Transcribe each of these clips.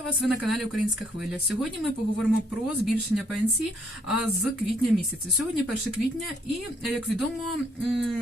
Вітаю вас. Ви на каналі Українська Хвиля. Сьогодні ми поговоримо про збільшення пенсії а, з квітня місяця. Сьогодні 1 квітня, і як відомо,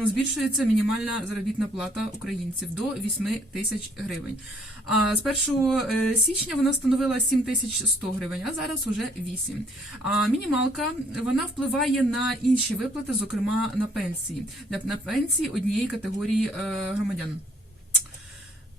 збільшується мінімальна заробітна плата українців до 8 тисяч гривень. А з 1 е, січня вона становила 7100 гривень, а зараз уже 8. А мінімалка вона впливає на інші виплати, зокрема на пенсії, на на пенсії однієї категорії е, громадян.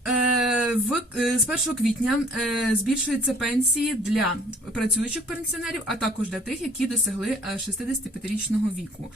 Е, В е, з 1 квітня е, збільшуються пенсії для працюючих пенсіонерів, а також для тих, які досягли е, 65-річного віку.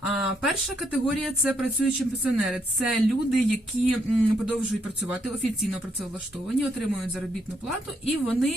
А перша категорія це працюючі пенсіонери. Це люди, які продовжують працювати, офіційно працевлаштовані, отримують заробітну плату, і вони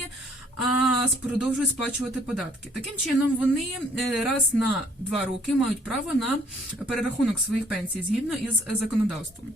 продовжують сплачувати податки. Таким чином, вони раз на два роки мають право на перерахунок своїх пенсій згідно із законодавством.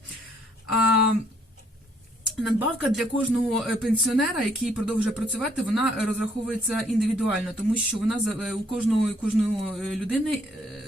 Надбавка для кожного е, пенсіонера, який продовжує працювати, вона розраховується індивідуально, тому що вона е, у кожного кожної е, людини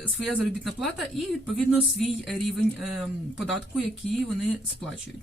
своя заробітна плата і відповідно свій рівень е, податку, який вони сплачують.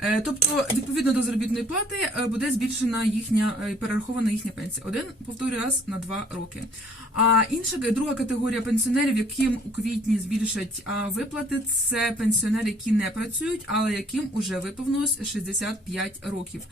Е, Тобто, відповідно до заробітної плати е, буде збільшена їхня е, перерахована їхня пенсія. Один повторюю раз на два роки. А інша друга категорія пенсіонерів, яким у квітні збільшать виплати, це пенсіонери, які не працюють, але яким уже виповнилось 65 років.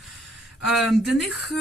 Е, Для них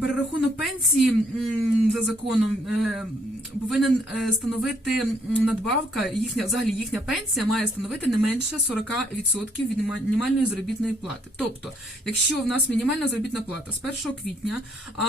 перерахунок пенсії за законом е, повинен е, становити надбавка, їхня взагалі їхня пенсія має становити не менше 40% від мініма- мінімальної заробітної плати. Тобто, якщо в нас мінімальна заробітна плата з 1 квітня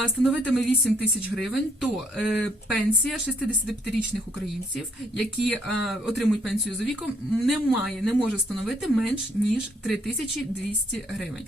становитиме 8 тисяч гривень, то е, пенсія 65-річних українців, які е, отримують пенсію за віком, не має, не може становити менш ніж 3200 гривень.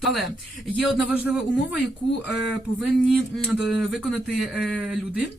Але є одна важлива умова, яку е, повинні виконати е, люди.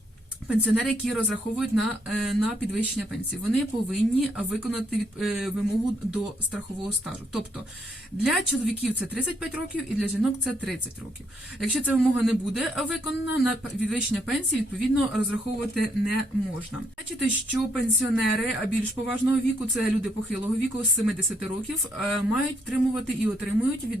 Пенсіонери, які розраховують на, е, на підвищення пенсії, вони повинні виконати від, е, вимогу до страхового стажу. Тобто для чоловіків це 35 років і для жінок це 30 років. Якщо ця вимога не буде виконана, на підвищення пенсії відповідно розраховувати не можна. Бачите, що пенсіонери більш поважного віку, це люди похилого віку з 70 років, е, мають отримувати і отримують від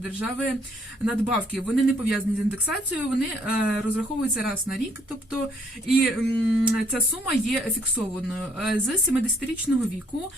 держави надбавки. Вони не пов'язані з індексацією, вони розраховуються раз на рік. Тобто і ця сума є фіксованою. Е, З 70-річного віку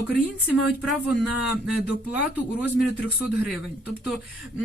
українці мають право на е, доплату у розмірі 300 гривень. Тобто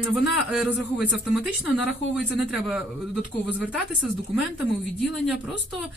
вона е, розраховується автоматично, нараховується, не треба додатково звертатися з документами у відділення, просто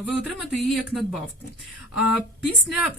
ви отримаєте її як надбавку. А після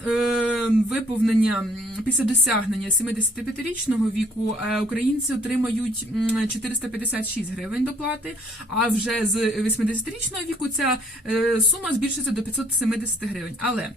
виповнення, після досягнення 75-річного віку українці отримають м, 456 гривень доплати, а вже з 80-річного віку ця е, сума збільшиться до 570 гривень. Але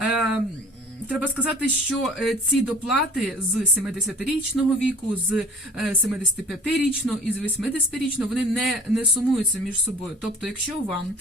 е, Треба сказати, що е, ці доплати з 70-річного віку, з е, 75-річного і з 80-річного вони не, не сумуються між собою. Тобто, якщо вам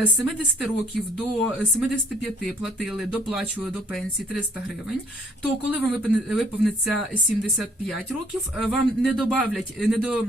е, з 70 років до 75 платили, доплачували до пенсії 300 гривень, то коли вам виповниться 75 років, е, вам не добавлять, не до.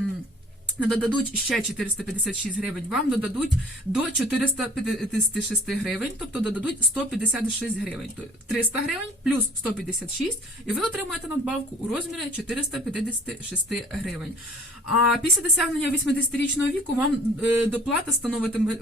Не додадуть ще 456 гривень, вам додадуть до 456 гривень, тобто додадуть 156 гривень. Тобто 300 гривень плюс 156, і ви отримаєте надбавку у розмірі 456 гривень. А після досягнення 80-річного віку вам е, доплата становитиме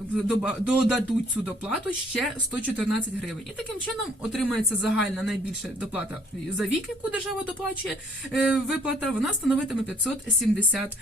додадуть цю доплату ще 114 гривень. І таким чином отримається загальна найбільша доплата за вік, яку держава доплачує е, виплата, вона становитиме 570 е,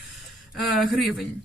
гривень.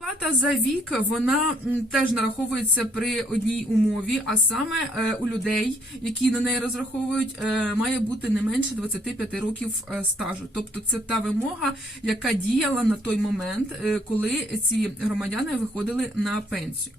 Плата за вік вона теж нараховується при одній умові, а саме е, у людей, які на неї розраховують, е, має бути не менше 25 років е, стажу. Тобто це та вимога, яка діяла на той момент, е, коли ці громадяни виходили на пенсію.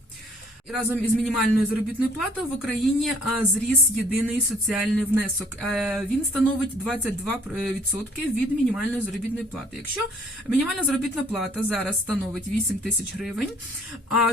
Разом із мінімальною заробітною платою в Україні зріс єдиний соціальний внесок. Е, Він становить 22% від мінімальної заробітної плати. Якщо мінімальна заробітна плата зараз становить 8 тисяч гривень,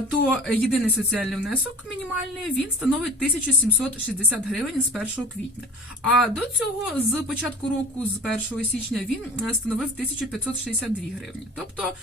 то єдиний соціальний внесок мінімальний він становить 1760 гривень з 1 квітня. А до цього з початку року, з 1 січня, він е, становив 1562 гривні. Тобто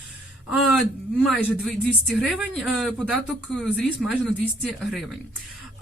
майже дві- 200 гривень, е, податок зріс майже на 200 гривень.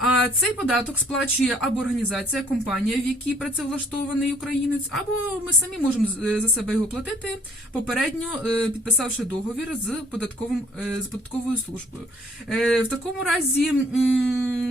А цей податок сплачує або організація, компанія, в якій працевлаштований українець, або ми самі можемо за себе його платити, попередньо е, підписавши договір з податковим е, з податковою службою. Е, В такому разі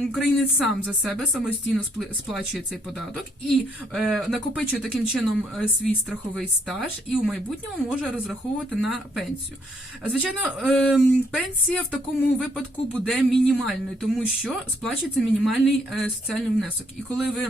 українець сам за себе самостійно сплачує цей податок і е, накопичує таким чином е, свій страховий стаж, і у майбутньому може розраховувати на пенсію. Звичайно, ем, пенсія в такому випадку буде мінімальною, тому що сплачується мінімальний е, соціальний внесок. І коли ви.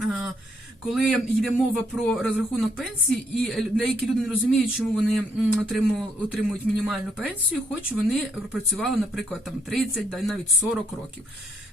е, Коли йде мова про розрахунок пенсії, і деякі люди не розуміють, чому вони отримують мінімальну пенсію, хоч вони пропрацювали, наприклад, там 30, навіть 40 років.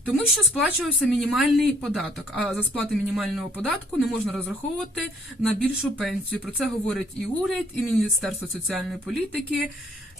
Тому що сплачувався мінімальний податок, а за сплати мінімального податку не можна розраховувати на більшу пенсію. Про це говорить і уряд, і Міністерство соціальної політики,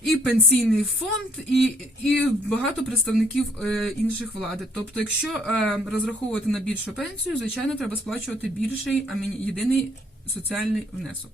і пенсійний фонд, і, і багато представників е, інших влади. Тобто, якщо е, розраховувати на більшу пенсію, звичайно, треба сплачувати більший, а єдиний соціальний внесок.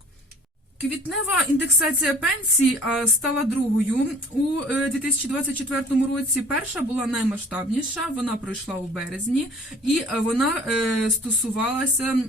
Квітнева індексація пенсій стала другою у е, 2024 році. Перша була наймасштабніша, вона пройшла у березні, і е, вона е, стосувалася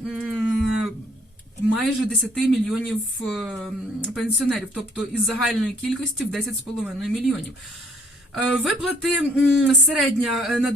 майже 10 мільйонів е, пенсіонерів, тобто із загальної кількості в 10,5 мільйонів. Е, Виплати середня е,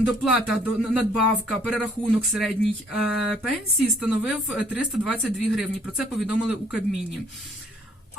доплата до надбавка, перерахунок середній е, пенсії становив е, 322 гривні. Про це повідомили у Кабміні.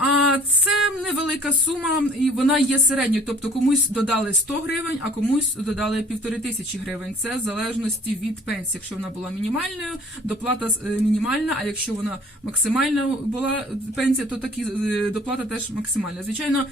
А це невелика сума, і вона є середньою. Тобто комусь додали 100 гривень, а комусь додали півтори тисячі гривень. Це в залежності від пенсії. Якщо вона була мінімальною, доплата е, мінімальна. А якщо вона максимальна була пенсія, то такі е, доплата теж максимальна. Звичайно,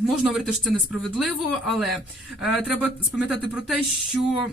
можна говорити, що це несправедливо, але е, треба спам'ятати про те, що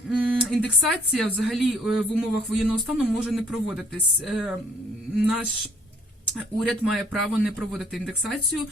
індексація взагалі в умовах воєнного стану може не проводитись. Наш Уряд має право не проводити індексацію,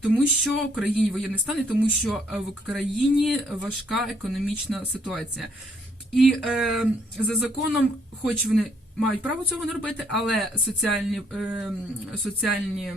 тому що в країні воєнний стан і тому, що е, в країні важка економічна ситуація. І е, за законом, хоч вони мають право цього не робити, але соціальні, е, соціальні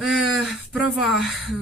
е, права е,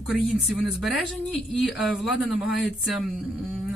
українців вони збережені, і е, влада намагається,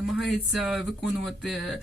намагається виконувати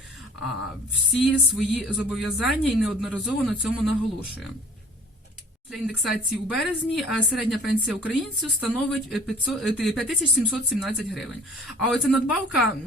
всі свої зобов'язання і неодноразово на цьому наголошує. Для індексації у березні середня пенсія українців становить е, 500, е, 5717 гривень. А оця надбавка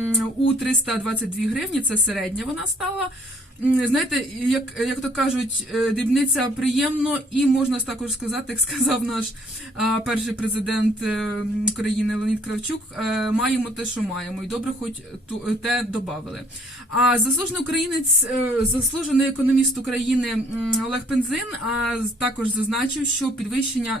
у 322 гривні, це середня вона стала. Знаєте, як, як то кажуть, е, дрібниця приємно, і можна також сказати, як сказав наш а, перший президент е, країни Леонід Кравчук, е, маємо те, що маємо, і добре, хоч ту- те додавали. А заслужений українець, заслужений економіст України Олег Пензин а, також зазначив, що підвищення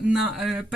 на е,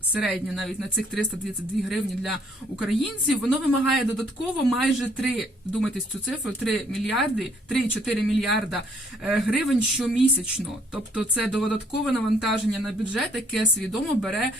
середньо навіть на цих 322 гривні для українців, воно вимагає додатково майже 3, думайте цю цифру, 3 мільярди, 3-4 мільярда е, гривень щомісячно. Тобто це додаткове навантаження на бюджет, яке свідомо бере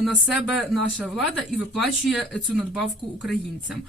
на себе наша влада і виплачує цю надбавку українцям.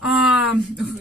А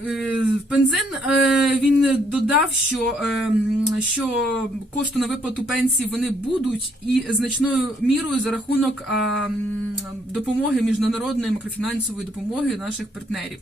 е, Пензин е, він додав, що, е, що кошти на виплату пенсії вони будуть і значною мірою за рахунок допомоги міжнародної макрофінансової допомоги наших партнерів.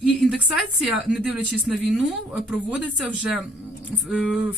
І індексація, не дивлячись на війну, проводиться вже в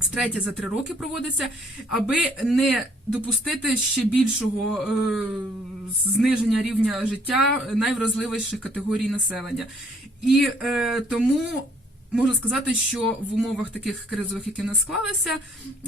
Втретє за три роки проводиться, аби не допустити ще більшого е, зниження рівня життя найвразливіших категорій населення. І е, тому можна сказати, що в умовах таких кризових, які в нас склалися,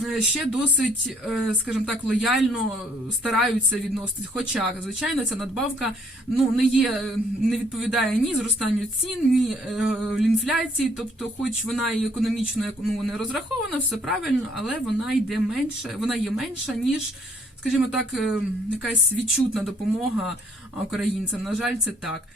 е, ще досить, е, скажімо так, лояльно стараються відноситись. Хоча, звичайно, ця надбавка ну не є, не відповідає ні зростанню цін, ні е, інфляції. Тобто, хоч вона і економічно ну, не розрахована, все правильно, але вона йде менше, вона є менша ніж. Скажімо так, е, якась відчутна допомога українцям. На жаль, це так.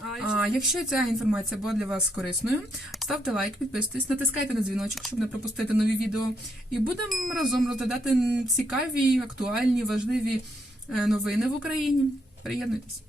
А якщо ця інформація була для вас корисною, ставте лайк, підписуйтесь, натискайте на дзвіночок, щоб не пропустити нові відео. І будемо разом розглядати цікаві, актуальні, важливі е, новини в Україні. Приєднуйтесь.